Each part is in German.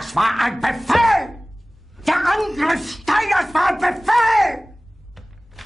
Das war ein Befehl! Der Angriff Steiners war ein Befehl!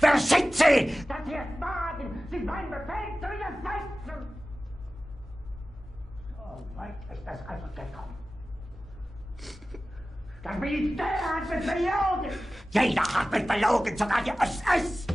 Wer schickt Sie? Dass Sie es wagen, sich meinen Befehl zu widersetzen! So weit ist es also gekommen. Das Militär hat mich belogen! Jeder hat mich belogen, sogar die SS!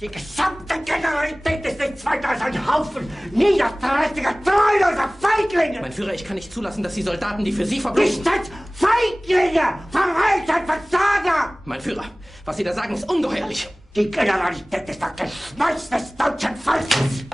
Die gesamte Generalität ist nichts weiter als ein Haufen niederträchtiger, treuloser Feiglinge! Mein Führer, ich kann nicht zulassen, dass die Soldaten, die für Sie verblosen... Nicht als Feiglinge! Verreiter, Versager! Mein Führer, was Sie da sagen, ist ungeheuerlich. Die Generalität ist das Geschmeiß des deutschen Volkes!